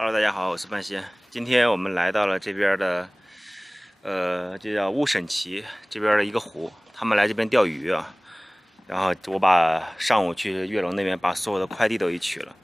Hello，大家好，我是半仙。今天我们来到了这边的，呃，这叫乌审旗这边的一个湖，他们来这边钓鱼啊。然后我把上午去月龙那边把所有的快递都一取了，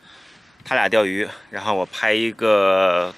他俩钓鱼，然后我拍一个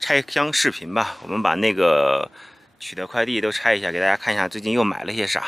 拆箱视频吧。我们把那个取的快递都拆一下，给大家看一下最近又买了些啥。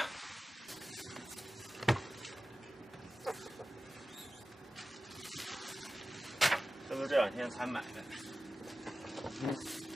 这两天才买的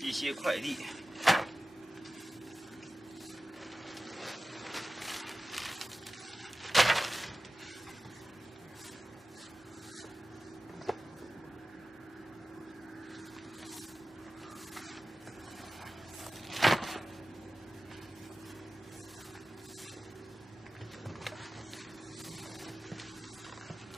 一些快递。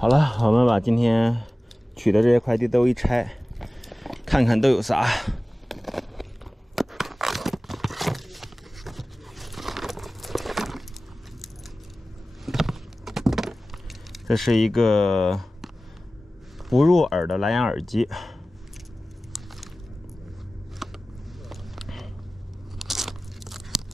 好了，我们把今天取的这些快递都一拆，看看都有啥。这是一个不入耳的蓝牙耳机。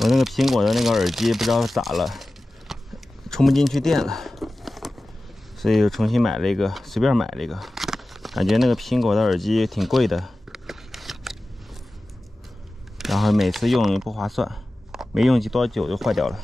我那个苹果的那个耳机不知道咋了，充不进去电了，所以又重新买了一个，随便买了一个。感觉那个苹果的耳机挺贵的，然后每次用也不划算，没用多久就坏掉了。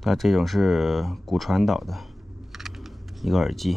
它这种是骨传导的一个耳机。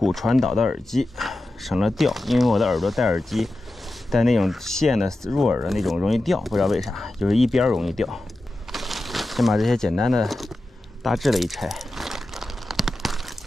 骨传导的耳机，省了掉，因为我的耳朵戴耳机，戴那种线的入耳的那种容易掉，不知道为啥，就是一边容易掉。先把这些简单的、大致的一拆，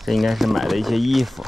这应该是买的一些衣服，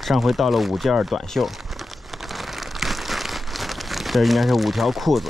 上回到了五件短袖，这应该是五条裤子，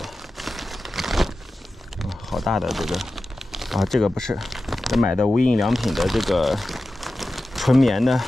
好大的这个，啊，这个不是，这买的无印良品的这个。纯棉的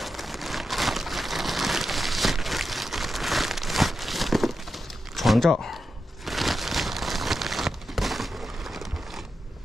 床罩，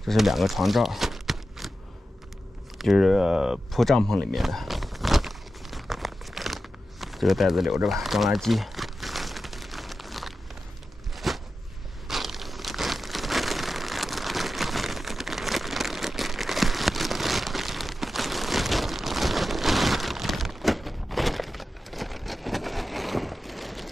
这是两个床罩，就是铺帐篷里面的。这个袋子留着吧，装垃圾。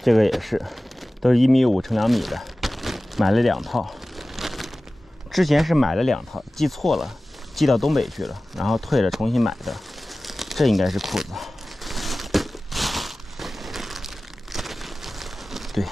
这个也是，都是一米五乘两米的，买了两套。之前是买了两套，寄错了，寄到东北去了，然后退了，重新买的。这应该是裤子，对，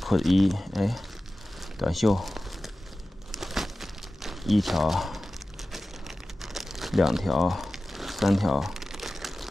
裤子一，哎，短袖，一条，两条，三条，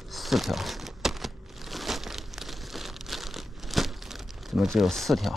四条。么只有四条？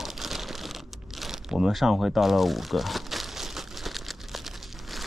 我们上回到了五个，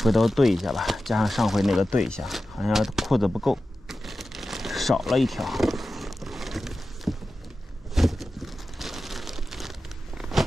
回头对一下吧，加上上回那个对一下，好像裤子不够，少了一条。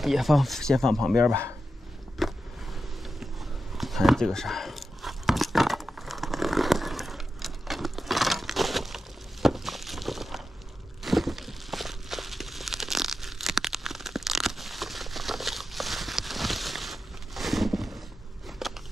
也放，先放旁边吧。看这个啥？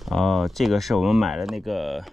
哦，这个是我们买的那个，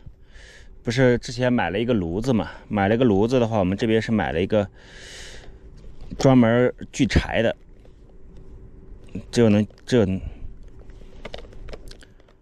不是之前买了一个炉子嘛？买了一个炉子的话，我们这边是买了一个专门锯柴的，这能这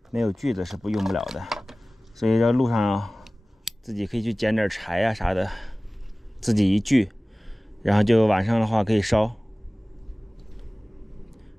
没有锯子是不用不了的，所以在路上自己可以去捡点柴呀啥的，自己一锯，然后就晚上的话可以烧，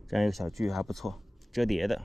这样一个小锯还不错。折叠的。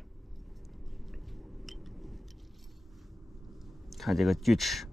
看这个锯齿，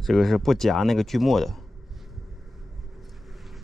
这个是不夹那个锯末的，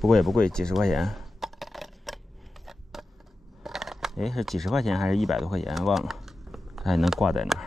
不过也不贵，几十块钱。哎，是几十块钱还是一百多块钱？忘了，还能挂在那儿。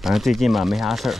反正最近吧，没啥事儿，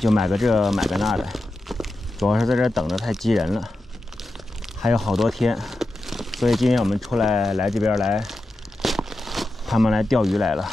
就买个这买个那的，主要是在这等着太急人了。还有好多天，所以今天我们出来来这边来，他们来钓鱼来了。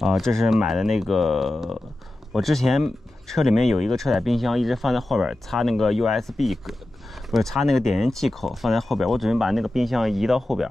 啊，这是买的那个，我之前车里面有一个车载冰箱，一直放在后边，插那个 USB，不是插那个点烟器口放在后边。我准备把那个冰箱移到后边，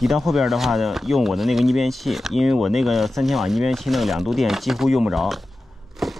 移到后边的话呢，用我的那个逆变器，因为我那个三千瓦逆变器那个两度电几乎用不着，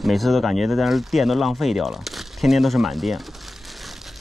每次都感觉在那电都浪费掉了，天天都是满电。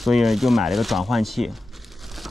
所以就买了个转换器，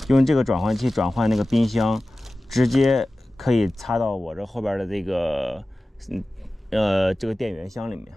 用这个转换器转换那个冰箱，直接可以插到我这后边的这个，嗯，呃，这个电源箱里面。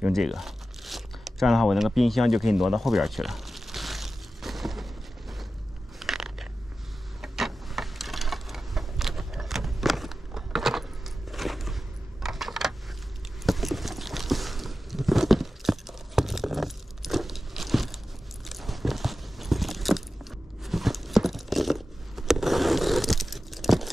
用这个，这样的话我那个冰箱就可以挪到后边去了。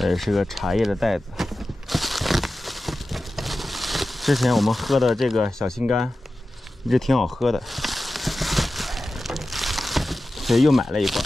这是个茶叶的袋子。之前我们喝的这个小心肝，一直挺好喝的，所以又买了一罐。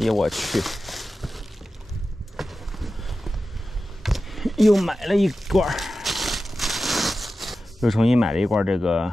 哎我去，又买了一罐。又重新买了一罐这个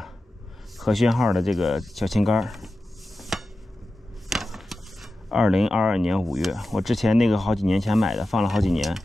和轩号的这个小青杆二零二二年五月，我之前那个好几年前买的，放了好几年。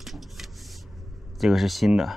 这个是新的。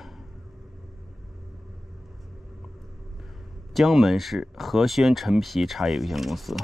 江门市和轩陈皮茶叶有限公司。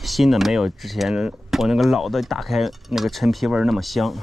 新的没有之前。我那个老的打开那个陈皮味那么香，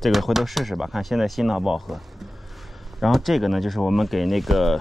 这个回头试试吧，看现在新的好不好喝。然后这个呢，就是我们给那个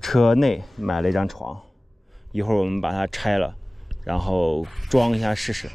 车内买了一张床，一会儿我们把它拆了，然后装一下试试。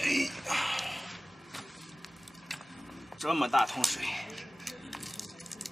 哎，这么大桶水，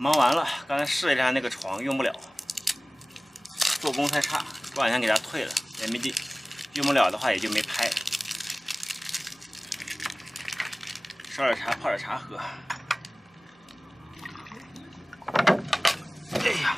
忙完了，刚才试了一下那个床，用不了。做工太差，过两天给它退了，也没地用不了的话也就没拍。烧点茶，泡点茶喝。哎呀，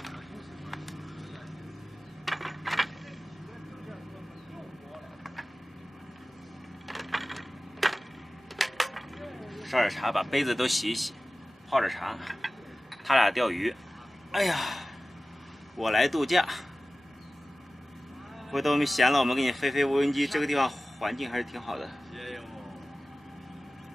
烧点茶，把杯子都洗一洗，泡点茶。他俩钓鱼，哎呀，我来度假。回头我们闲了，我们给你飞飞无人机。这个地方环境还是挺好的。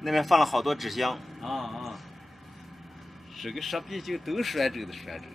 那边放了好多纸箱。啊啊！这个设备就都甩这个甩这个。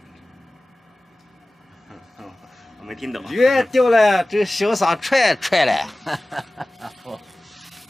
我没听懂。鱼钓了，这潇洒踹踹了。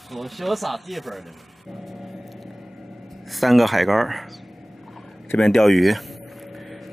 好潇洒地方的。三个海竿这边钓鱼，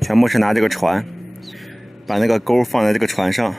全部是拿这个船。把那个钩放在这个船上，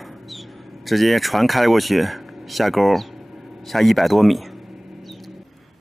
直接船开过去下钩，下一百多米。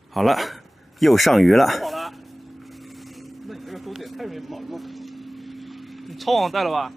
好了，又上鱼了。跑了。那你这个钩子也太容易跑了。你抄网带了吧？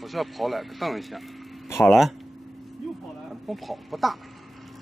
好像跑了，蹬一下。跑了。又跑了。不跑，不大，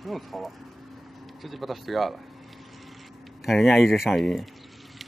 不用抄了，直接把它飞下了。看人家一直上鱼。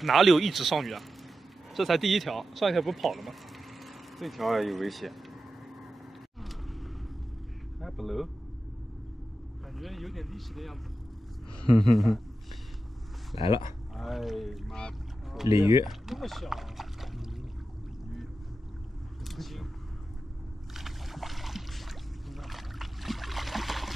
哪里有一直上鱼啊？这才第一条，上一条不是跑了吗？这条也有危险，还不漏，感觉有点力气的样子。哼哼哼，来了，哎妈，鲤鱼，那么小，行，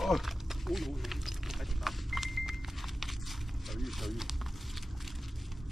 哦，哦呦，还挺大，小鱼小鱼，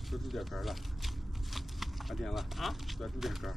多煮点干了，安天了。啊，多煮点干。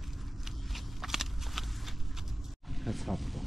还差不多。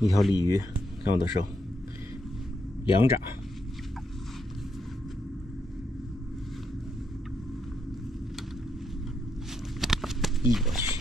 一条鲤鱼，看我的手，两掌。咦我去！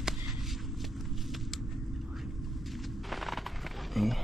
哎，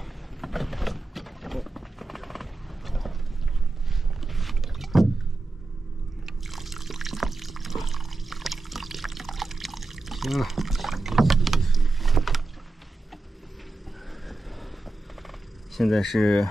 现在是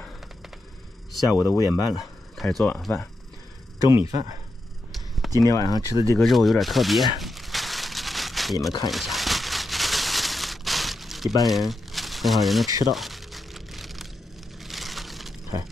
下午的五点半了，开始做晚饭，蒸米饭。今天晚上吃的这个肉有点特别，给你们看一下，一般人很少人能吃到。看，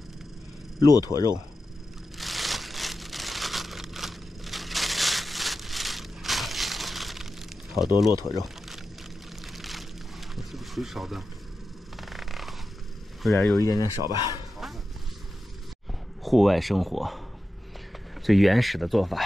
骆驼肉，好多骆驼肉，这个水少的，有点有一点点少吧。户外生活最原始的做法，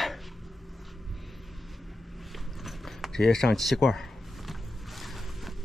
直接上气罐儿，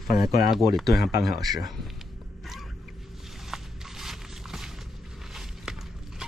放在高压锅里炖上半个小时。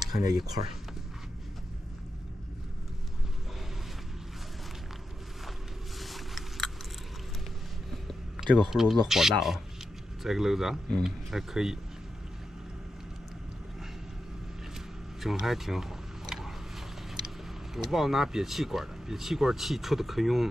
看这一块儿，这个炉子火大啊！这个篓子啊嗯，还可以，蒸还挺好。我忘拿憋气管了，憋气管气出的可用。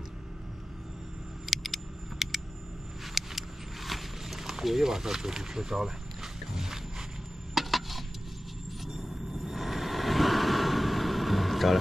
锅一晚上就就睡着了。着了。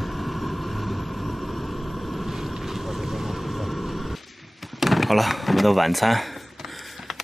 好了，我们的晚餐，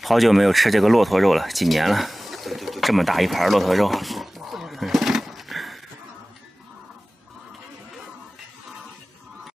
好久没有吃这个骆驼肉了，几年了，这么大一盘骆驼肉，